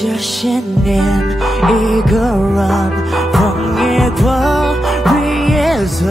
这些年，一个人风也过，雨也走，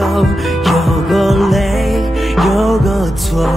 有过泪，有过错，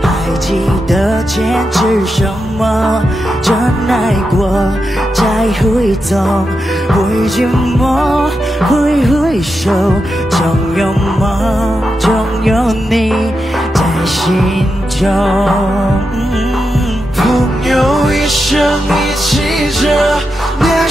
还记得坚持什么？真爱过，再回头，会寂寞，会回首，总有梦，总有你在心中。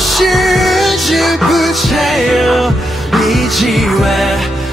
那些日子不再有，一起玩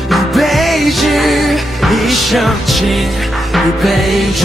一辈子，一生情一辈子。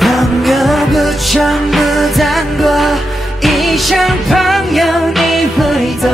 朋友不长不短过，一生朋友你会懂，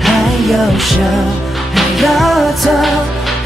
还有手，还有头，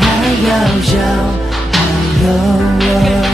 还要笑，还有我。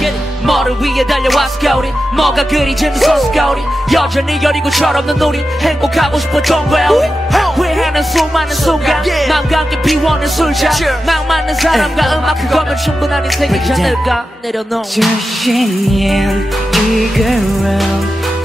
Get it. 뭐를 위해 달려와 스카우리 뭐가 그리 재밌어 스카우리 여전히 여리고철없는 우리 행복하고 싶어 Don't worry 후회하는 수많은 순간 마음과 함께 비워낸 술잔 망맞는 사람과 음악 그거면 충분한 인생이지 않을까 내려놓은 자신인 이걸로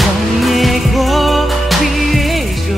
보내고 비해줘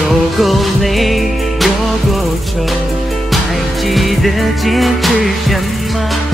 요걸 내 요거죠 알지 늦은 줄잠만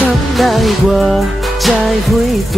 曾爱过，再回头，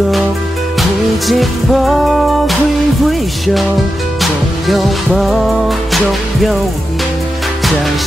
会寂寞，挥挥手，总有梦，总有你在心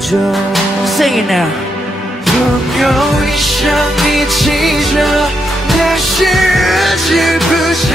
中。Sing it now. 朋友一生一起着，那些日子不再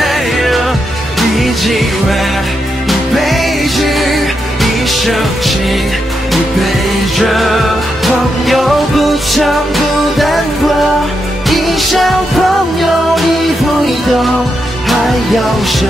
还有手，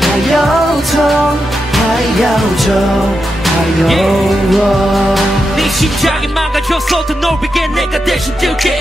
还有头，还有肘，还有我。 네 심장이 망가졌어도 널 위해 내가 대신 뛸게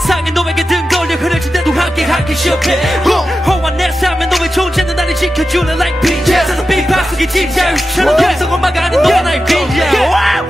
세상에 너에게 등 걸려 흐려질 때도 함께 함께 시험해 호환 내 삶에 너의 존재는 나를 지켜주는 like 빛 세상 빛밥 속에 진짜 유치처럼 계속 엄마가 아닌 너가 나의 빛이야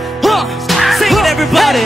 Sing it everybody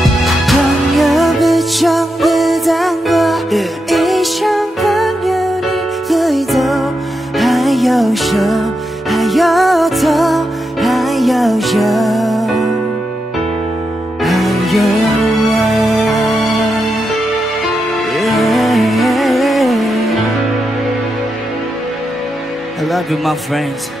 with my friends.